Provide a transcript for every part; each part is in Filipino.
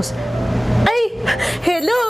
Tapos, ay! Hello!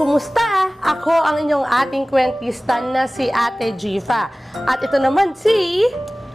Kumusta? Ako ang inyong ating kwentista na si Ate Jifa. At ito naman si...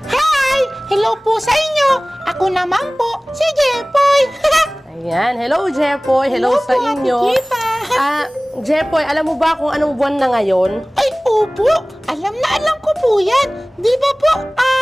Hi! Hello po sa inyo! Ako naman po, si Jepoy! Ayan, hello Jepoy! Hello, hello sa po, inyo! Ate Jifa! Ah, Jepoy, alam mo ba kung anong buwan na ngayon? Ay, opo! Alam na alam ko po yan! Di ba po, ah,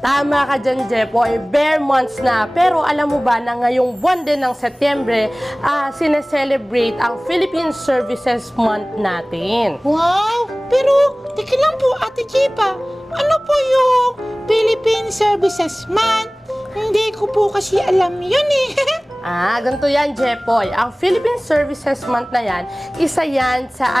Tama ka dyan, Jepoy. Bare months na. Pero alam mo ba na ngayong buwan din ng Setyembre, ah, sineselebrate ang Philippine Services Month natin. wow! Pero, teka lang po, Ate Jepa. Ano po yung Philippine Services Month? Hindi ko po kasi alam yun eh. Ah, ganito yan, Jepoy. Ang Philippine Services Month na yan, isa yan sa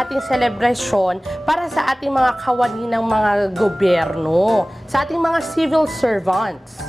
ating celebration para sa ating mga kawani ng mga gobyerno, sa ating mga civil servants.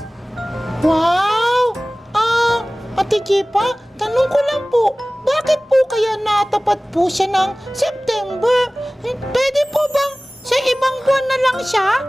Wow! Ah, Ate Jepa, tanong ko lang po, bakit po kaya natapat po siya ng September? Pwede po bang sa ibang buwan na lang siya?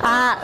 Ah,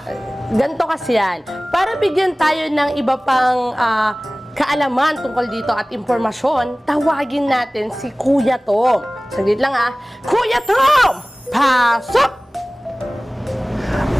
ganito kasi yan. Para bigyan tayo ng iba pang ah, kaalaman tungkol dito at impormasyon, tawagin natin si Kuya Tom. Saglit lang ah. Kuya Tom! Pasok!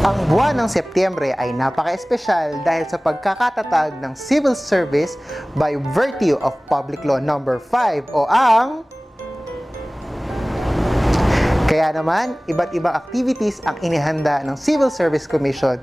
Ang buwan ng Setyembre ay napaka-espesyal dahil sa pagkakatatag ng civil service by virtue of Public Law Number 5 o ang kaya naman, iba't ibang activities ang inihanda ng Civil Service Commission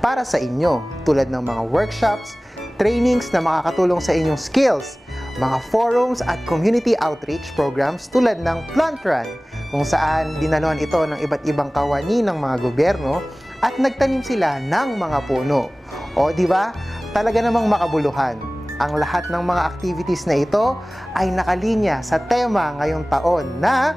para sa inyo tulad ng mga workshops, trainings na makakatulong sa inyong skills, mga forums at community outreach programs tulad ng Plant Run kung saan dinaluhan ito ng iba't ibang kawani ng mga gobyerno at nagtanim sila ng mga puno. O di ba? Talaga namang makabuluhan. Ang lahat ng mga activities na ito ay nakalinya sa tema ngayong taon na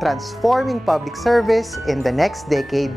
transforming public service in the next decade,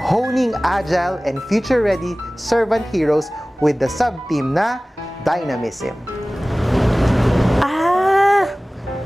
honing agile and future-ready servant heroes with the sub-team na dynamism. Ah,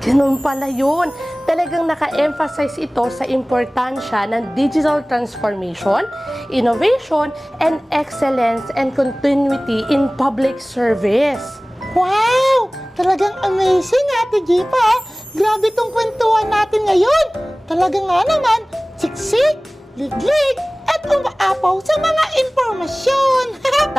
ganun pala yun. Talagang naka-emphasize ito sa importansya ng digital transformation, innovation, and excellence and continuity in public service. Wow! Talagang amazing, Ate Jepa. Grabe tong kwentuhan natin ngayon. Talaga nga naman, siksik, liglig, at umaapaw sa mga impormasyon.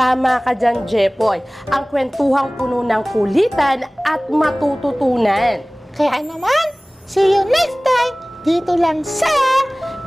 Tama ka dyan, Jepoy. Ang kwentuhang puno ng kulitan at matututunan. Kaya naman, see you next time dito lang sa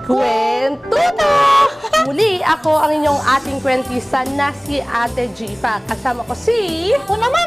Kwentuto! Muli, ako ang inyong ating kwentista na si Ate Jifa. Kasama ko si... Ako naman.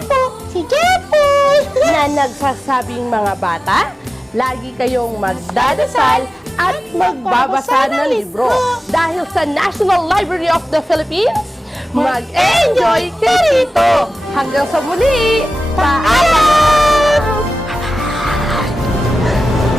Na nagsasabing mga bata, lagi kayong magdadasal at magbabasa ng libro. Dahil sa National Library of the Philippines, mag-enjoy ka rito! Hanggang sa muli! Paalam!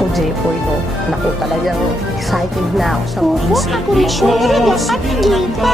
O Jepoy, no? Naku, talagang excited na ako sa mga Opo, ako rin po talaga, Ate Jepa.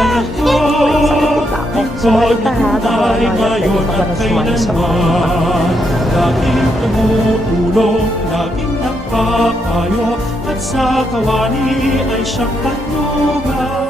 Sumali ka ha, baka ka ba na sumali sa mga Laging tumutulong, laging nagpapayo At sa kawani ay siyang patnubayan